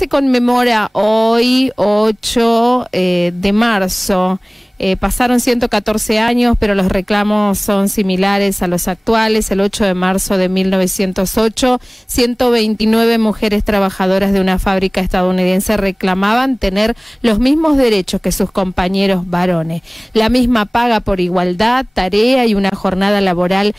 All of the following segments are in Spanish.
se conmemora hoy, 8 eh, de marzo. Eh, pasaron 114 años, pero los reclamos son similares a los actuales. El 8 de marzo de 1908, 129 mujeres trabajadoras de una fábrica estadounidense reclamaban tener los mismos derechos que sus compañeros varones. La misma paga por igualdad, tarea y una jornada laboral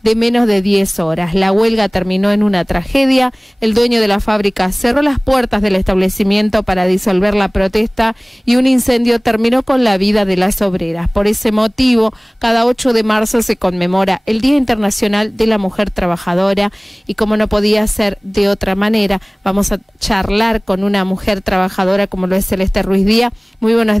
de menos de 10 horas. La huelga terminó en una tragedia. El dueño de la fábrica cerró las puertas del establecimiento para disolver la protesta y un incendio terminó con la vida de las obreras. Por ese motivo, cada 8 de marzo se conmemora el Día Internacional de la Mujer Trabajadora y como no podía ser de otra manera, vamos a charlar con una mujer trabajadora como lo es Celeste Ruiz Díaz. Muy buenos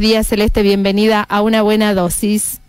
días, Celeste, bienvenida a una buena dosis.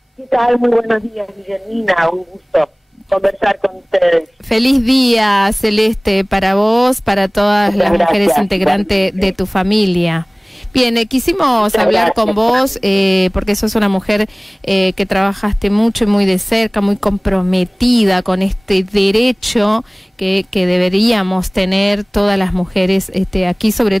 ¿Qué tal? Muy buenos días, Guillermina. Un gusto conversar con ustedes. Feliz día, Celeste, para vos, para todas las mujeres integrantes de tu familia. Bien, eh, quisimos hablar con vos eh, porque sos una mujer eh, que trabajaste mucho y muy de cerca, muy comprometida con este derecho que, que deberíamos tener todas las mujeres este, aquí, sobre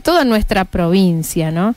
todo en nuestra provincia, ¿no?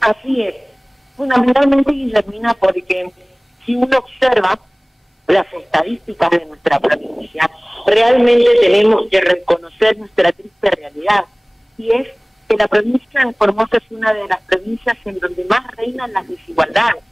Así es fundamentalmente, Guillermina, porque si uno observa las estadísticas de nuestra provincia, realmente tenemos que reconocer nuestra triste realidad, y es que la provincia de Formosa es una de las provincias en donde más reinan las desigualdades.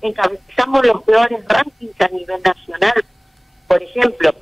Encabezamos los peores rankings a nivel nacional. Por ejemplo,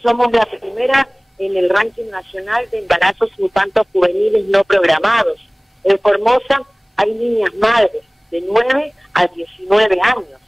somos la primera en el ranking nacional de embarazos infantos juveniles no programados. En Formosa hay niñas madres de 9 a 19 años.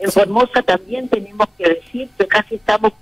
En Formosa también tenemos que decir que casi estamos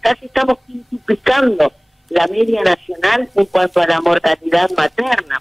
casi estamos quintuplicando la media nacional en cuanto a la mortalidad materna.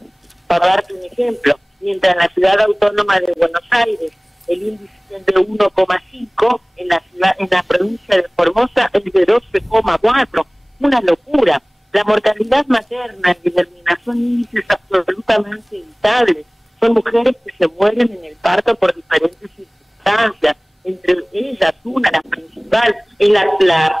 Para darte un ejemplo, mientras en la ciudad autónoma de Buenos Aires el índice es de 1,5, en la ciudad, en la provincia de Formosa es de 12,4. Una locura. La mortalidad materna, determinación son índices absolutamente evitables son mujeres que se mueren en el parto por diferentes circunstancias, entre ellas una, la principal, es la,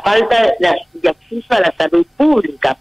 falta de, acceso a la salud pública.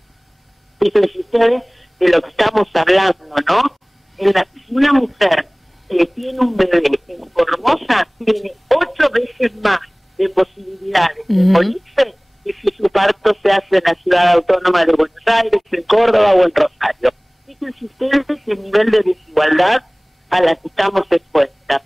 Fíjense ustedes de lo que estamos hablando, ¿no? En la, si una mujer eh, tiene un bebé en Formosa, tiene ocho veces más de posibilidades de morirse que si su parto se hace en la ciudad autónoma de Buenos Aires, en Córdoba o en Rosario. Fíjense ustedes el nivel de desigualdad a la que estamos expuestas.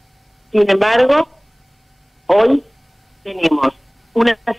Sin embargo, hoy tenemos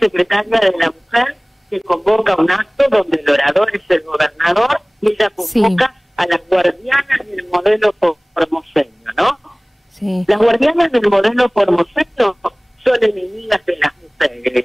secretaria de la mujer que convoca un acto donde el orador es el gobernador y ella convoca a las guardianas del modelo formoseño, ¿no? Sí. Las guardianas del modelo formoseño son enemigas de las mujeres,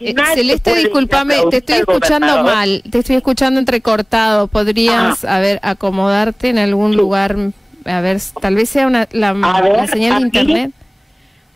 eh, Celeste, discúlpame, te estoy escuchando mal, te estoy escuchando entrecortado. ¿Podrías, a ver, acomodarte en algún lugar? A ver, tal vez sea una, la, señal de internet.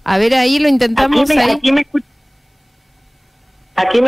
A ver, ahí lo intentamos. Aquí me, aquí, me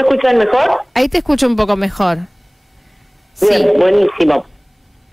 escuchan mejor? Ahí te escucho un poco mejor. Bien, buenísimo.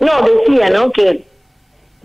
No, decía, ¿no? Que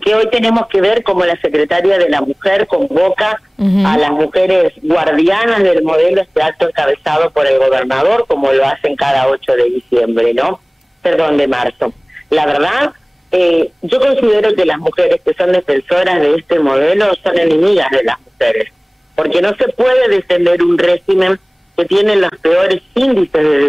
que hoy tenemos que ver cómo la secretaria de la mujer convoca a las mujeres guardianas del modelo este acto encabezado por el gobernador, como lo hacen cada 8 de diciembre, ¿no? Perdón, de marzo. La verdad, eh, yo considero que las mujeres que son defensoras de este modelo son enemigas de las mujeres, porque no se puede defender un régimen que tiene los peores índices de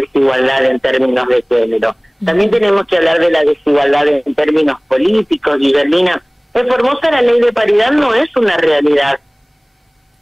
desigualdad en términos de género. También tenemos que hablar de la desigualdad en términos políticos, Guillermina. En Formosa la ley de paridad no es una realidad.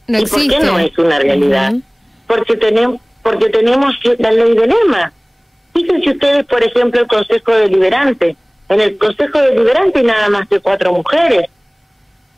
¿Y por qué no es una realidad? Porque tenemos porque tenemos la ley de lema. Fíjense ustedes, por ejemplo, el Consejo Deliberante. En el Consejo Deliberante hay nada más que cuatro mujeres,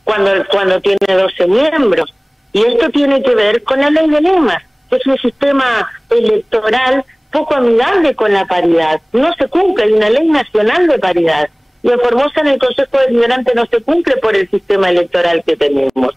cuando, cuando tiene 12 miembros. Y esto tiene que ver con la ley de lema, es un sistema electoral poco amigable con la paridad. No se cumple, hay una ley nacional de paridad. Y en Formosa en el Consejo Deliberante no se cumple por el sistema electoral que tenemos.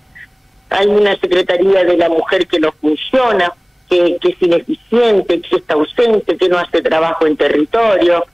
Hay una Secretaría de la Mujer que no funciona, que, que es ineficiente, que está ausente, que no hace trabajo en territorio.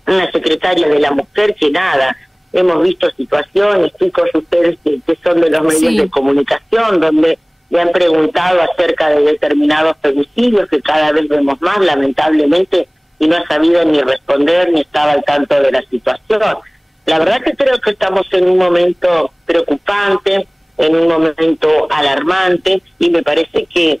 Una Secretaria de la Mujer que nada. Hemos visto situaciones, chicos, ustedes que, son de los medios de comunicación, donde le han preguntado acerca de determinados femicidios que cada vez vemos más, lamentablemente y no ha sabido ni responder ni estaba al tanto de la situación. La verdad que creo que estamos en un momento preocupante, en un momento alarmante y me parece que,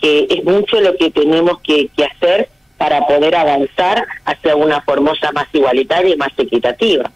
que es mucho lo que tenemos que, hacer para poder avanzar hacia una Formosa más igualitaria y más equitativa.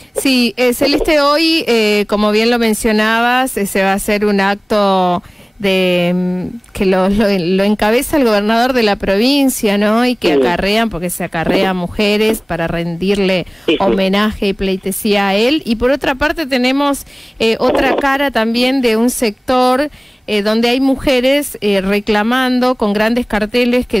Sí, eh, Celeste, hoy, eh, como bien lo mencionabas, eh, se va a hacer un acto de mm, que lo, lo, encabeza el gobernador de la provincia, ¿no? Y que acarrean, porque se acarrean mujeres para rendirle homenaje y pleitesía a él. Y por otra parte tenemos eh, otra cara también de un sector eh, donde hay mujeres eh, reclamando con grandes carteles que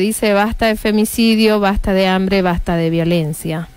dice basta de femicidio, basta de hambre, basta de violencia.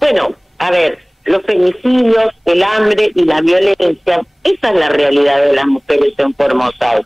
Bueno, a ver, los femicidios, el hambre y la violencia, esa es la realidad de las mujeres en Formosa.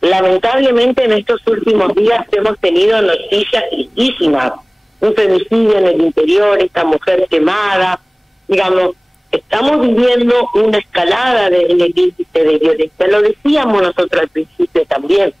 Lamentablemente en estos últimos días hemos tenido noticias tristísimas. Un femicidio en el interior, esta mujer quemada, digamos, estamos viviendo una escalada de, en el índice de violencia. Lo decíamos nosotros al principio también.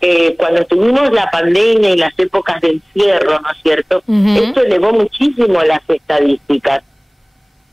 Eh, cuando tuvimos la pandemia y las épocas de encierro, ¿no es cierto? Esto elevó muchísimo las estadísticas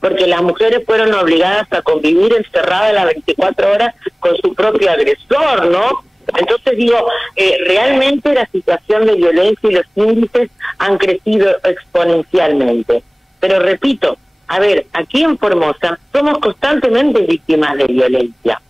porque las mujeres fueron obligadas a convivir encerradas las 24 horas con su propio agresor, ¿no? Entonces digo, eh, realmente la situación de violencia y los índices han crecido exponencialmente. Pero repito, a ver, aquí en Formosa somos constantemente víctimas de violencia.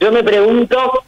Yo me pregunto,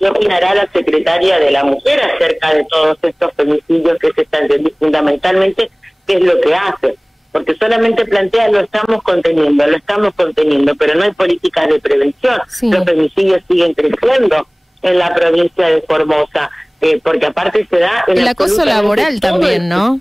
¿qué opinará la secretaria de la mujer acerca de todos estos femicidios que se están fundamentalmente? ¿Qué es lo que hace? Porque solamente plantea lo estamos conteniendo, lo estamos conteniendo, pero no hay políticas de prevención. Los femicidios siguen creciendo en la provincia de Formosa, eh, porque aparte se da... En el acoso laboral también, ¿no?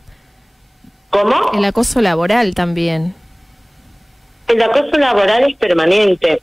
¿Cómo? El acoso laboral también. El acoso laboral es permanente.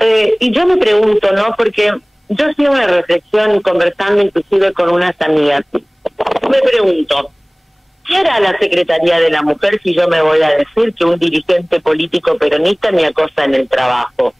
Eh, y yo me pregunto, ¿no? Porque yo hacía una reflexión conversando inclusive con unas amigas. Me pregunto, era la Secretaría de la Mujer si yo me voy a decir que un dirigente político peronista me acosa en el trabajo?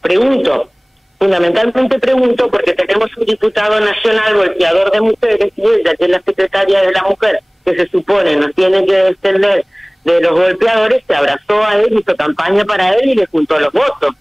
Pregunto, fundamentalmente pregunto porque tenemos un diputado nacional golpeador de mujeres y ella, que es la Secretaria de la Mujer, que se supone nos tiene que defender de los golpeadores, se abrazó a él, hizo campaña para él y le juntó los votos.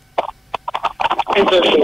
Entonces,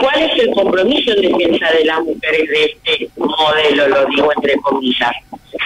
¿cuál es el compromiso en defensa de las mujeres de este modelo, lo digo entre comillas?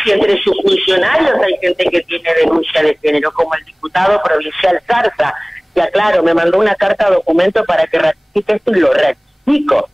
Si entre sus funcionarios hay gente que tiene denuncia de género, como el diputado provincial Zarza, que aclaro, me mandó una carta documento para que ratifique esto y lo rectifico.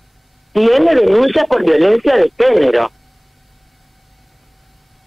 Tiene denuncia por violencia de género.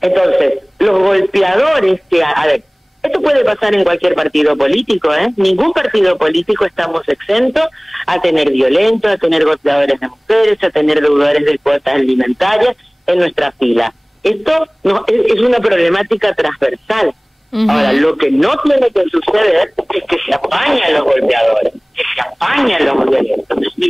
Entonces, los golpeadores que, a ver, esto puede pasar en cualquier partido político, ¿eh? Ningún partido político estamos exentos a tener violentos, a tener golpeadores de mujeres, a tener deudores de cuotas alimentarias en nuestra fila. Esto no es, una problemática transversal. Ahora, lo que no tiene que suceder es que se apañan los golpeadores, que se apañan los violentos, y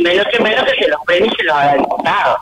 menos que menos que se los premie y se los haga diputado.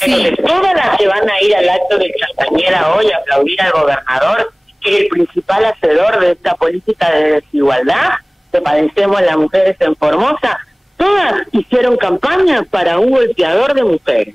Entonces, todas las que van a ir al acto de Castañeda hoy a aplaudir al gobernador, que es el principal hacedor de esta política de desigualdad que padecemos las mujeres en Formosa, todas hicieron campaña para un golpeador de mujeres.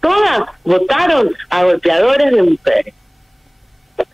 Todas votaron a golpeadores de mujeres.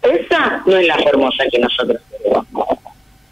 Esa no es la Formosa que nosotros queremos.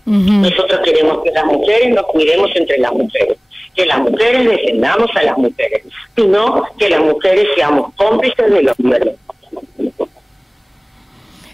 Nosotros queremos que las mujeres nos cuidemos entre las mujeres, que las mujeres defendamos a las mujeres, sino que las mujeres seamos cómplices de los violentos.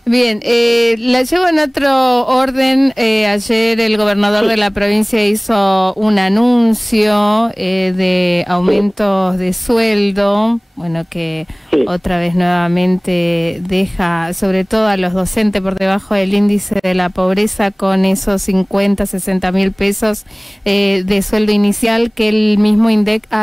Bien, eh, la llevo en otro orden. Eh, ayer el gobernador de la provincia hizo un anuncio eh, de aumentos de sueldo, bueno, que otra vez nuevamente deja sobre todo a los docentes por debajo del índice de la pobreza con esos 50, 60 mil pesos eh, de sueldo inicial que el mismo INDEC ha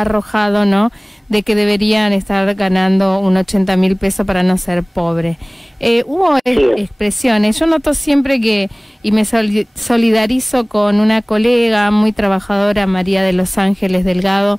arrojado, ¿no? De que deberían estar ganando un 80 mil pesos para no ser pobre. Eh, hubo expresiones, yo noto siempre que, y me solidarizo con una colega muy trabajadora, María de los Ángeles Delgado,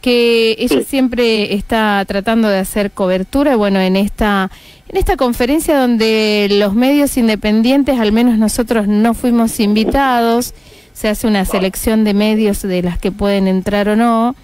que ella siempre está tratando de hacer cobertura, bueno, en esta, en esta conferencia donde los medios independientes, al menos nosotros no fuimos invitados, se hace una selección de medios de las que pueden entrar o no,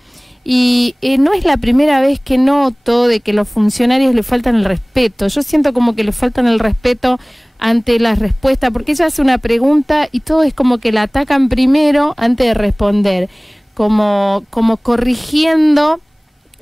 y eh, no es la primera vez que noto de que los funcionarios le faltan el respeto. Yo siento como que le faltan el respeto ante la respuesta, porque ella hace una pregunta y todo es como que la atacan primero antes de responder, como, como corrigiendo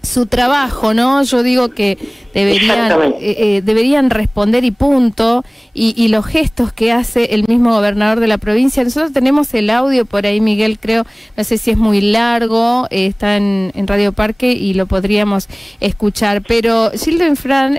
su trabajo, ¿no? Yo digo que deberían, eh, eh, deberían responder y punto, y, y, los gestos que hace el mismo gobernador de la provincia. Nosotros tenemos el audio por ahí, Miguel, creo, no sé si es muy largo, eh, está en, en, Radio Parque y lo podríamos escuchar, pero Gilden Fran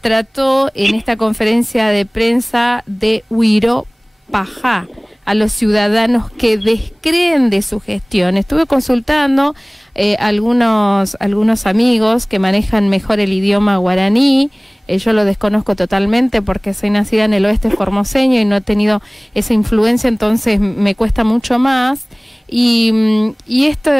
trató en esta conferencia de prensa de Huiro Pajá a los ciudadanos que descreen de su gestión. Estuve consultando eh, algunos, algunos amigos que manejan mejor el idioma guaraní. Eh, yo lo desconozco totalmente porque soy nacida en el oeste formoseño y no he tenido esa influencia, entonces me cuesta mucho más. Y, mm, y esto,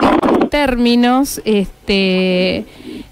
estos términos este,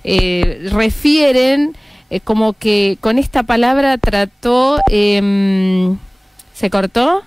eh, refieren como que con esta palabra trató... Em, ¿Se cortó?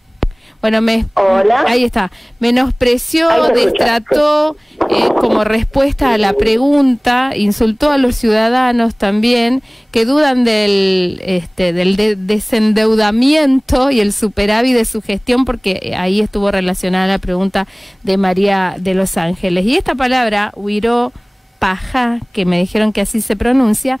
Bueno, me, Hola. ahí está. Menospreció, destrató eh, como respuesta a la pregunta, insultó a los ciudadanos también que dudan del, este, del desendeudamiento y el superávit de su gestión, porque ahí estuvo relacionada la pregunta de María de Los Ángeles. Y esta palabra, huiró paja, que me dijeron que así se pronuncia,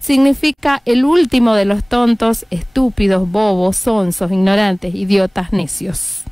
significa el último de los tontos, estúpidos, bobos, sonsos, ignorantes, idiotas, necios.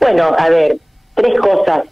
Bueno, a ver, tres cosas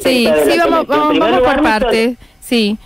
Sí, sí, vamos, vamos, por parte, sí.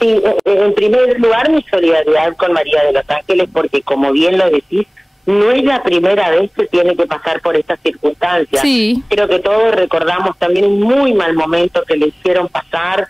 Sí, en primer lugar mi solidaridad con María de los Ángeles, porque como bien lo decís, no es la primera vez que tiene que pasar por estas circunstancias. Sí. Creo que todos recordamos también un muy mal momento que le hicieron pasar,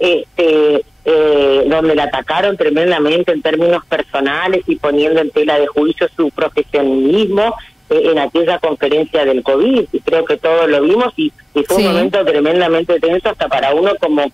este, eh, donde la atacaron tremendamente en términos personales y poniendo en tela de juicio su profesionalismo en aquella conferencia del COVID, y creo que todos lo vimos y, fue un momento tremendamente tenso hasta para uno como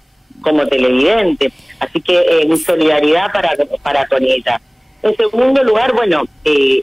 como televidente. Así que eh, mi solidaridad para, para con ella. En segundo lugar, bueno, eh,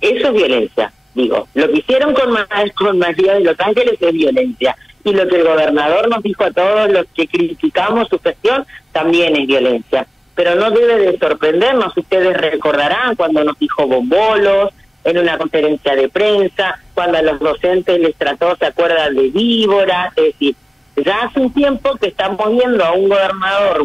eso es violencia, digo. Lo que hicieron con, con María de Los Ángeles es violencia. Y lo que el gobernador nos dijo a todos los que criticamos su gestión también es violencia. Pero no debe de sorprendernos, ustedes recordarán cuando nos dijo bombolos, en una conferencia de prensa, cuando a los docentes les trató, se acuerdan de víbora, es decir, ya hace un tiempo que estamos viendo a un gobernador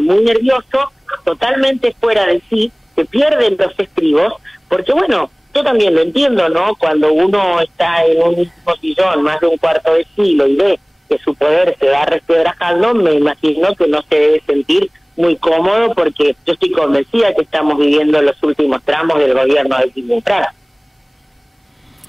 muy nervioso, totalmente fuera de sí, que pierden los estribos, porque bueno, yo también lo entiendo, ¿no? Cuando uno está en un mismo sillón más de un cuarto de siglo y ve que su poder se va resquebrajando, me imagino que no se debe sentir muy cómodo porque yo estoy convencida que estamos viviendo los últimos tramos del gobierno de Entrada.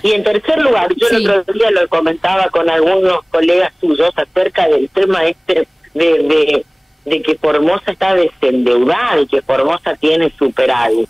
Y en tercer lugar, yo el otro día lo comentaba con algunos colegas suyos acerca del tema este de, de, que Formosa está desendeudada y que Formosa tiene superávit.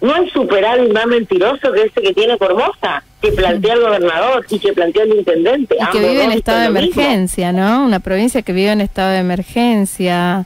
No hay superávit más mentiroso que ese que tiene Formosa, que plantea el gobernador y que plantea el intendente. Y que vive en estado de emergencia, ¿no? Una provincia que vive en estado de emergencia.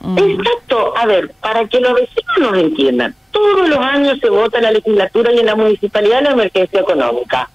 Mm. Exacto. A ver, para que los vecinos nos entiendan, todos los años se vota en la legislatura y en la municipalidad la emergencia económica.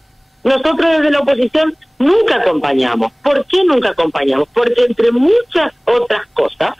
Nosotros desde la oposición nunca acompañamos. ¿Por qué nunca acompañamos? Porque entre muchas otras cosas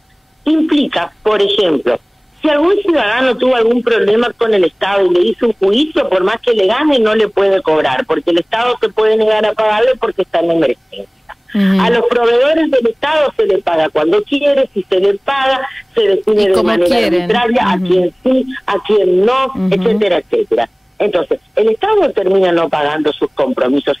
implica, por ejemplo, si algún ciudadano tuvo algún problema con el Estado y le hizo un juicio, por más que le gane, no le puede cobrar, porque el Estado se puede negar a pagarle porque está en emergencia. A los proveedores del Estado se le paga cuando quiere, si se le paga, se define de manera arbitraria a quien sí, a quien no, etcétera, etcétera. Entonces, el Estado termina no pagando sus compromisos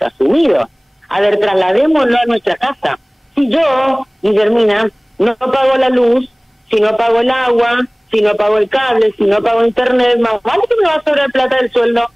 asumidos. A ver, trasladémoslo a nuestra casa. Si yo, Guillermina, no pago la luz, si no pago el agua, si no pago el cable, si no pago internet, más vale que me va a sobrar plata del sueldo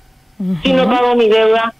si no pago mi deuda.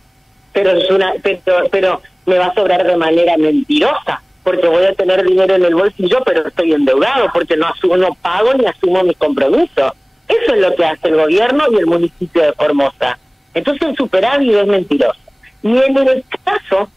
Pero es una, pero, pero me va a sobrar de manera mentirosa, porque voy a tener dinero en el bolsillo, pero estoy endeudado, porque no, asumo, no pago ni asumo mis compromisos. Eso es lo que hace el gobierno y el municipio de Formosa. Entonces el superávit es mentiroso. Y en el caso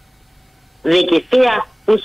de que sea un,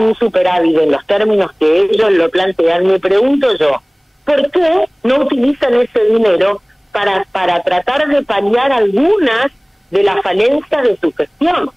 un superávit en los términos que ellos lo plantean, me pregunto yo, ¿por qué no utilizan ese dinero para, para tratar de paliar algunas de las falencias de su gestión?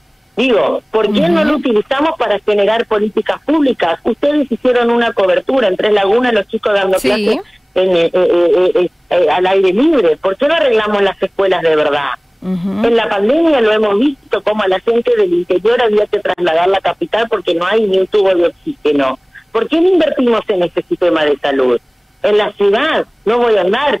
Digo, ¿por qué no lo utilizamos para generar políticas públicas? Ustedes hicieron una cobertura en Tres Lagunas, los chicos dando clases en, eh, eh, eh, al aire libre. ¿Por qué no arreglamos las escuelas de verdad? En la pandemia lo hemos visto como a la gente del interior había que trasladar la capital porque no hay ni un tubo de oxígeno. ¿Por qué no invertimos en ese sistema de salud? En la ciudad no voy a andar,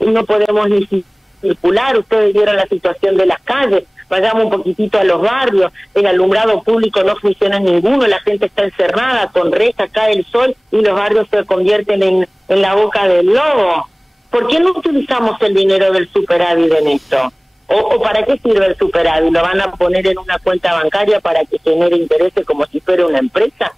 no podemos ni circular, ustedes vieron la situación de las calles, vayamos un poquitito a los barrios, el alumbrado público no funciona ninguno, la gente está encerrada, con reja, cae el sol y los barrios se convierten en, en la boca del lobo. ¿Por qué no utilizamos el dinero del superávit en esto? ¿O, para qué sirve el superávit? ¿Lo van a poner en una cuenta bancaria para que genere intereses como si fuera una empresa?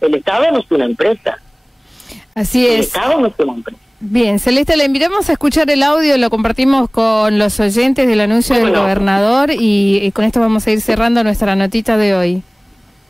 El Estado no es una empresa. Así es. El Estado no es una empresa. Bien, Celeste, le invitamos a escuchar el audio, lo compartimos con los oyentes del anuncio del gobernador y, con esto vamos a ir cerrando nuestra notita de hoy.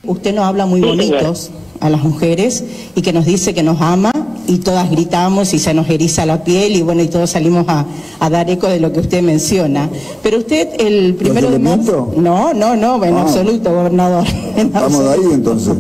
Usted nos habla muy bonitos a las mujeres y que nos dice que nos ama y todas gritamos y se nos eriza la piel y bueno, y todos salimos a, dar eco de lo que usted menciona. Pero usted el primero de marzo... No, no, no, en ah. absoluto, gobernador. Estamos ahí entonces.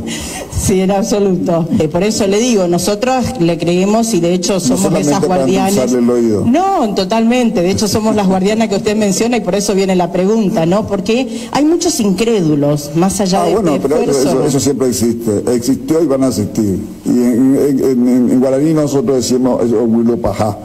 Sí, en absoluto. Eh, por eso le digo, nosotros le creemos y de hecho somos esas guardianas. No, totalmente. De hecho somos las guardianas que usted menciona y por eso viene la pregunta, ¿no? Porque hay muchos incrédulos, más allá ah, de bueno, pero eso, siempre existe. Existió y van a existir. Y en, guaraní nosotros decimos huilo pajá.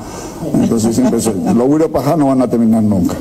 Entonces siempre los huilo pajá no van a terminar nunca.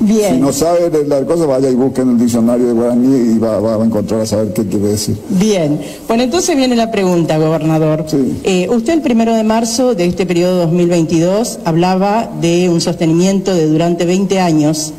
Bien. Si no sabe la cosa, vaya y busque en el diccionario de guaraní y va, a encontrar a saber qué quiere decir. Bien. Bueno, entonces viene la pregunta, gobernador. Eh, usted el primero de marzo de este periodo 2022 hablaba de un sostenimiento de durante 20 años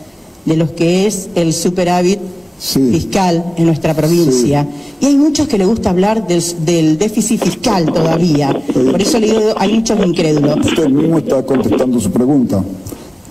de los que es el superávit fiscal en nuestra provincia. Y hay muchos que le gusta hablar del, déficit fiscal todavía. Por eso le digo, hay muchos incrédulos. Usted mismo está contestando su pregunta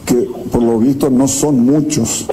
que por lo visto no son muchos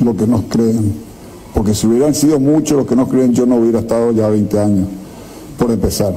los que nos creen, porque si hubieran sido muchos los que nos creen yo no hubiera estado ya 20 años, por empezar.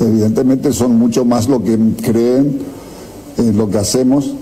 Evidentemente son mucho más los que creen en lo que hacemos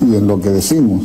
y en lo que decimos,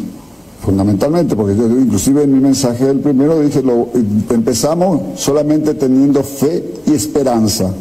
fundamentalmente, porque yo inclusive en mi mensaje del primero dije, lo, empezamos solamente teniendo fe y esperanza,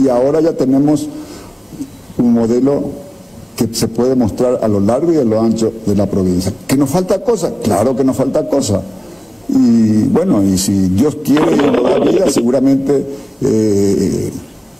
y ahora ya tenemos un modelo que se puede mostrar a lo largo y a lo ancho de la provincia. ¿Que nos falta cosa? Claro que nos falta cosa. Y bueno, y si Dios quiere y vida, seguramente eh,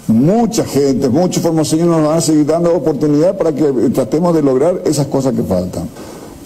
mucha gente, muchos formoseños nos van a seguir dando oportunidad para que tratemos de lograr esas cosas que faltan.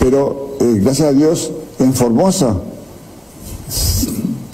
Pero eh, gracias a Dios, en Formosa,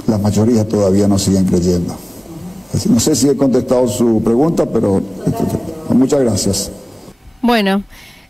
la mayoría todavía no siguen creyendo. No sé si he contestado su pregunta, pero este, muchas gracias. Bueno,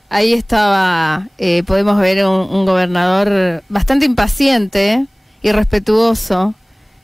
ahí estaba, eh, podemos ver un, gobernador bastante impaciente y respetuoso,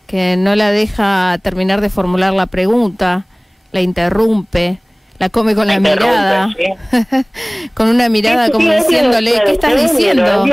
que no la deja terminar de formular la pregunta, la interrumpe, la come con la, mirada, con una mirada como diciéndole, ¿qué estás diciendo?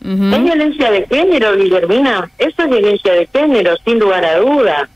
Es violencia de género, Guillermina. Eso es violencia de género, sin lugar a dudas.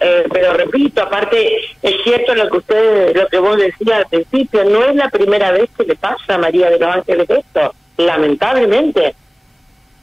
Eh, pero repito, aparte es cierto lo que usted, lo que vos decías al principio, no es la primera vez que le pasa a María de los Ángeles esto, lamentablemente,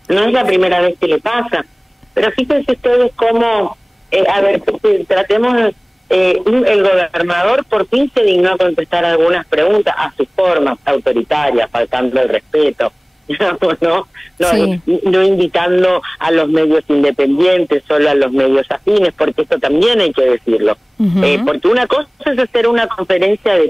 no es la primera vez que le pasa. Pero fíjense ustedes cómo, eh, a ver, tratemos, eh, el gobernador por fin se dignó a contestar algunas preguntas a su forma autoritaria, faltando el respeto ¿no? No, no invitando a los medios independientes, solo a los medios afines, porque esto también hay que decirlo. Eh, porque una cosa es hacer una conferencia de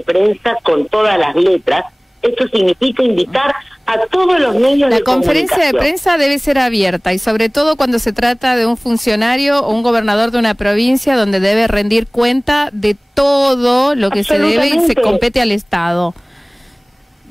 prensa con todas las letras, esto significa invitar a todos los medios La conferencia de prensa debe ser abierta y sobre todo cuando se trata de un funcionario o un gobernador de una provincia donde debe rendir cuenta de todo lo que se debe y se compete al Estado.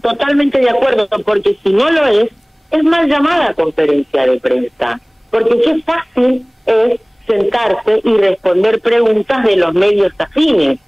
Totalmente de acuerdo, porque si no lo es, es mal llamada conferencia de prensa, porque qué fácil es sentarse y responder preguntas de los medios afines,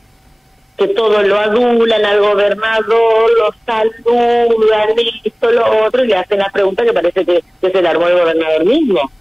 que todo lo adulan al gobernador, lo saludan, esto, lo otro, y le hacen la pregunta que parece que, que se la armó el gobernador mismo.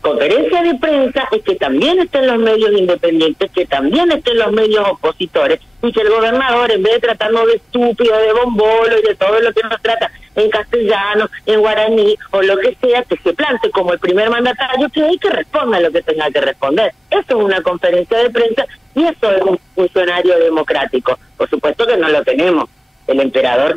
Conferencia de prensa es que también estén los medios independientes, que también estén los medios opositores, y que el gobernador, en vez de tratarnos de estúpido, de bombolo y de todo lo que nos trata, en castellano, en guaraní o lo que sea, que se plante como el primer mandatario, que hay que responda lo que tenga que responder. Eso es una conferencia de prensa y eso es un funcionario democrático. Por supuesto que no lo tenemos. El emperador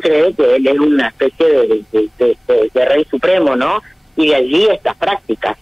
cree que él es una especie de, de rey supremo, ¿no? Y de allí estas prácticas,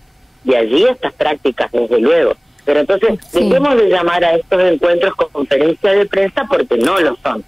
de allí estas prácticas, desde luego. Pero entonces, dejemos de llamar a estos encuentros conferencia de prensa porque no lo son.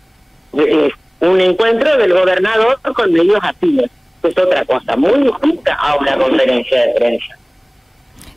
Un encuentro del gobernador con medios afines, que es otra cosa, muy distinta a una conferencia de prensa.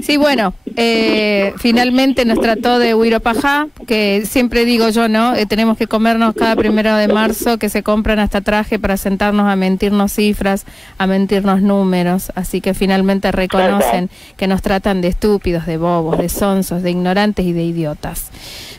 Sí, bueno, eh, finalmente nos trató de Huiropajá, que siempre digo yo, ¿no? Eh, tenemos que comernos cada primero de marzo que se compran hasta traje para sentarnos a mentirnos cifras, a mentirnos números. Así que finalmente reconocen que nos tratan de estúpidos, de bobos, de sonsos, de ignorantes y de idiotas.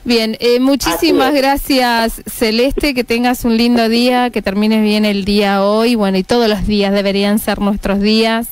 Bien, eh, muchísimas gracias Celeste, que tengas un lindo día, que termines bien el día hoy, bueno, y todos los días deberían ser nuestros días,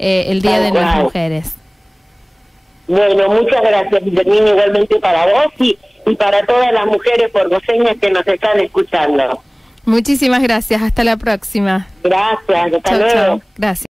el Día de las Mujeres. Bueno, muchas gracias, Guillermina, igualmente para vos y, y para todas las mujeres porgoseñas que nos están escuchando. Muchísimas gracias, hasta la próxima. Gracias, hasta luego. Gracias.